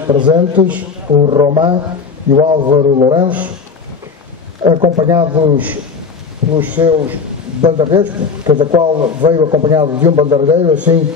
presentes, o Román e o Álvaro Lourenço, acompanhados pelos seus bandeireiros, cada qual veio acompanhado de um bandeireiro, assim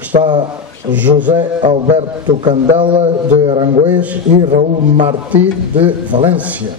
está José Alberto Candela de Aranguês e Raul Martí de Valência.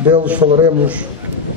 Deles falaremos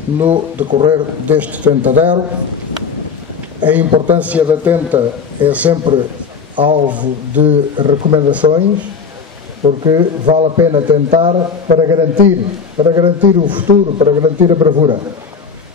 no decorrer deste tentadero. A importância da tenta é sempre alvo de recomendações, porque vale a pena tentar para garantir, para garantir o futuro, para garantir a bravura.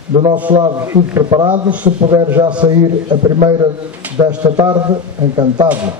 Do nosso lado, tudo preparado. Se puder já sair a primeira desta tarde, encantado.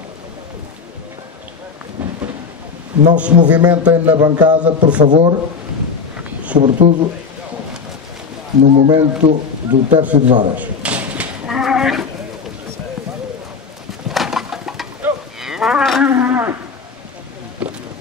Não se movimentem na bancada, por favor, sobretudo no momento do terço de horas. A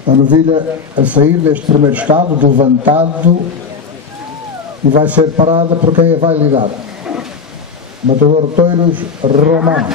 novilha a sair deste primeiro estado, levantado, e vai ser parada por quem a vai lidar. Matador Toiros Romano.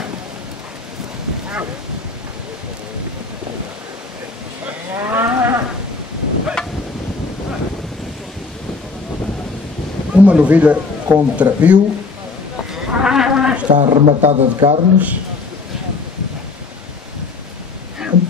Uma novilha com trapio, está arrematada de carnes,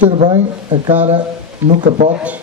a meter bem a cara no capote.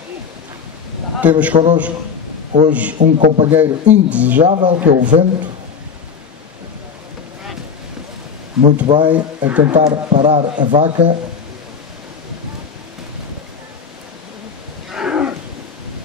Temos connosco hoje um companheiro indesejável, que é o vento. Muito bem, a tentar parar a vaca.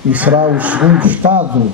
E será o segundo estado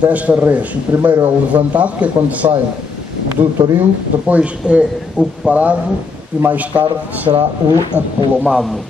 desta res. O primeiro é o levantado, que é quando sai do toril, depois é o parado e mais tarde será o apolomado.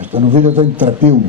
Esta novilha tem trapio.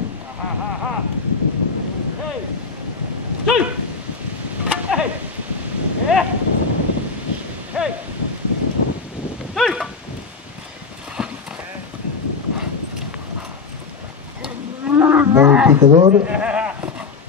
Bem o picador.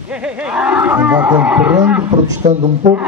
A vaca protestando um pouco.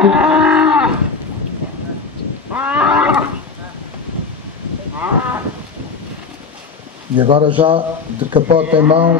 E agora já de capote em mão,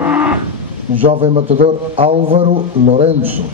o jovem matador Álvaro Lourenço.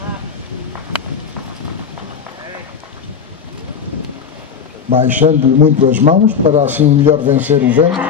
Baixando-lhe muito as mãos para assim melhor vencer o vento.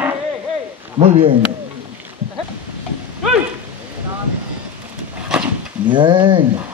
Muito bem. Bem.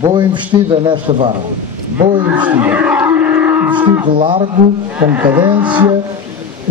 Boa investida nesta vara. Boa investida. Vestido largo, com cadência,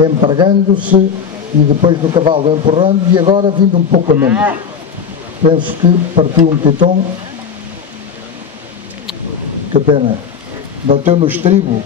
empregando-se e depois do cavalo empurrando e agora vindo um pouco a menos. Penso que partiu um piton. Que pena. Bateu no estribo.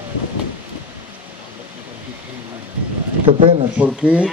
Que pena, porque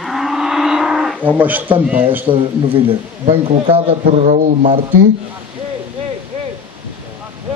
é uma estampa esta novilha. Bem colocada por Raul Martí,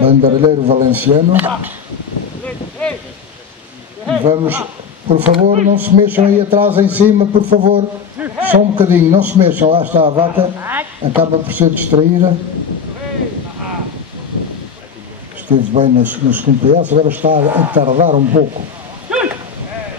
bandeirleiro valenciano. Vamos, por favor, não se mexam aí atrás em cima, por favor. Só um bocadinho, não se mexam. Lá está a vaca, acaba por ser distraída. Esteve bem nos, nos compriados, agora está a tardar um pouco.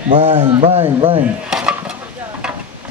Bem, bem, bem.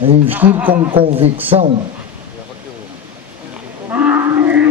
A investir com convicção.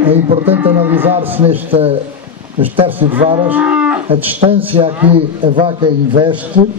É importante analisar-se neste, neste terço de varas a distância a que a vaca investe,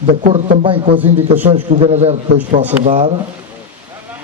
de acordo também com as indicações que o ganadeiro depois possa dar,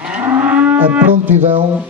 a prontidão.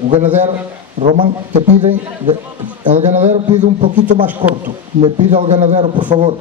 O ganadeiro, Román, te piden, el ganadero pide un poquito más corto. Me pide al ganadero, por favor.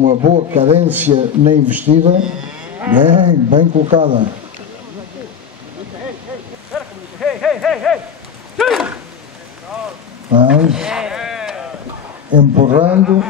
Uma boa cadência na investida, bem, bem colocada. Bem, empurrando,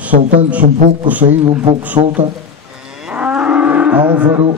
soltando-se um pouco, saindo um pouco solta. Álvaro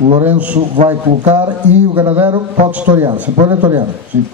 Lourenço vai colocar e o ganadeiro pode torear. Se pode torear, sim.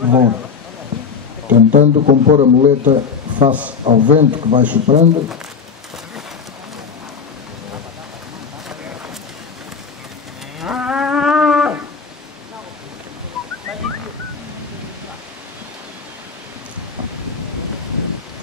Tentando compor a muleta face ao vento que vai soprando.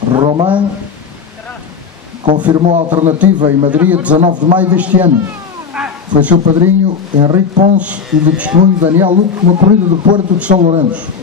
Romain confirmou a alternativa em Madrid 19 de maio deste ano. Foi seu padrinho Henrique Ponce e do testemunho Daniel Luque na corrida do Porto de São Lourenço.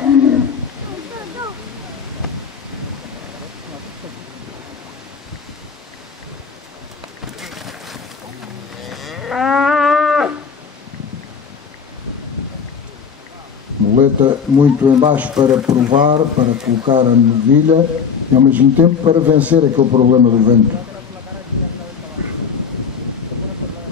Muleta muito embaixo para provar, para colocar a novilha e ao mesmo tempo para vencer aquele problema do vento.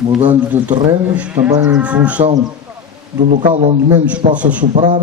Mudando de terrenos, também em função do local onde menos possa soprar,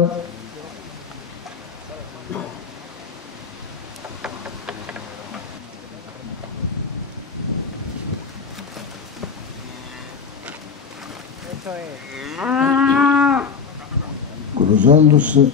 cruzando-se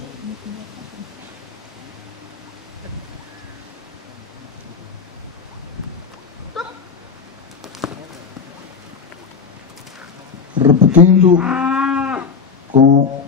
repetindo com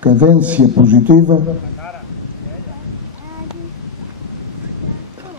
cadência positiva,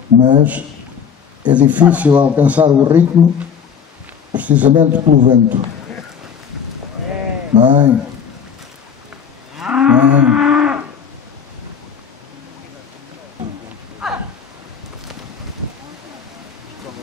mas é difícil alcançar o ritmo precisamente pelo vento. Bem.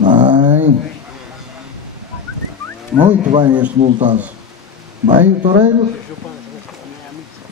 Bem. Muito bem o toureiro.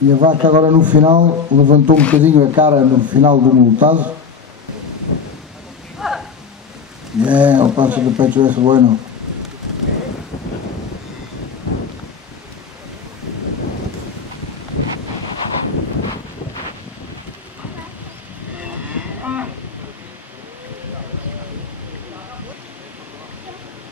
E a vaca agora no final levantou um bocadinho a cara no final do multazo. É, o passo do pecho é bueno.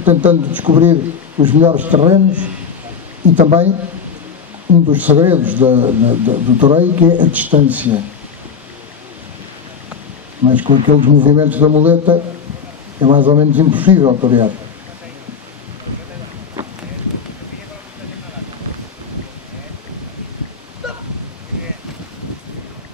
Sempre tentando descobrir os melhores terrenos e também um dos segredos da, da, do toreio que é a distância. Mas com aqueles movimentos da muleta é mais ou menos impossível torear.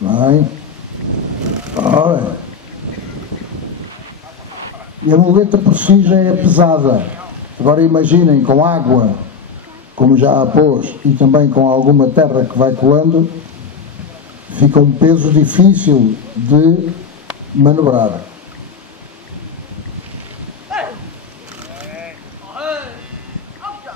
Bem. Ora. A muleta por si já é pesada. Agora imaginem com água, como já a pôs, e também com alguma terra que vai colando, fica um peso difícil de manobrar.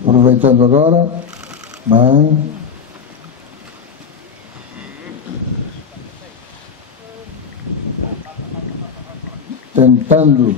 Aproveitando agora, bem. Tentando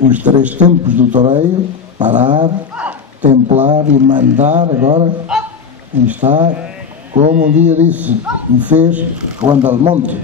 os três tempos do toreio, parar, templar e mandar agora, está, como um dia disse e fez Juan Monte.